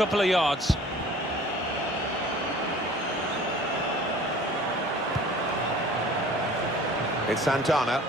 couple of yards. It's Santana.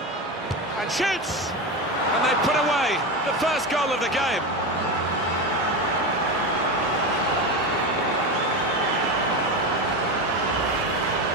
And shoots! And they put away the first goal of the game.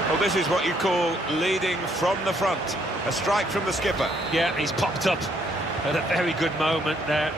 Well, this is what you call leading from the front. A strike from the skipper. Yeah, he's popped up at a very good moment there.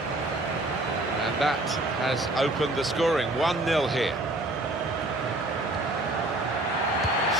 And that has opened the scoring. 1-0 here.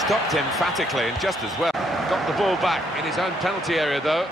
Stopped emphatically and just as well. Got the ball back in his own penalty area, though.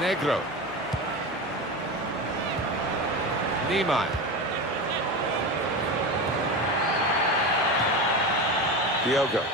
Negro. Niemeyer. Diogo.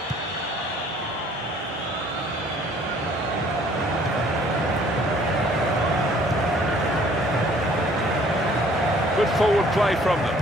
Good forward play from them.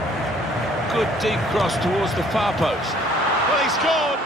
Good deep cross towards the far post. Well, he scored,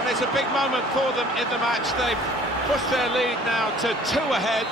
and it's a big moment for them in the match. They've pushed their lead now to two ahead.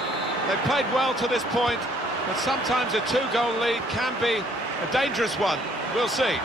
They've played well to this point, but sometimes a two-goal lead can be a dangerous one. We'll see.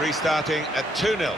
Restarting at 2-0.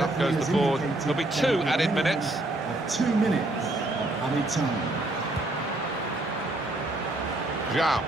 Up goes the board. There'll be two added minutes. Two minutes of added time. Zhao.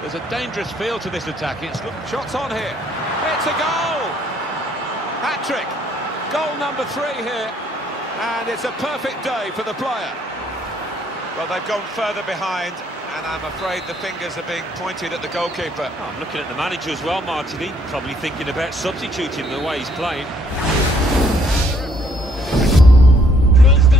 There's a dangerous feel to this attack. It's shots on here. It's a goal! Hat-trick. Goal number three here. And it's a perfect day for the player. Well, they've gone further behind, and I'm afraid the fingers are being pointed at the goalkeeper. Oh, I'm looking at the manager as well, Martin. He's probably thinking about substituting the way he's playing.